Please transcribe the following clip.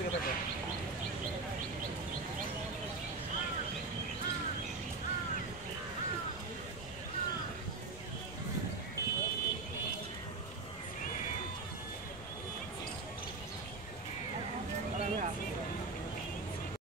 দিকে থাকে